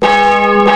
Música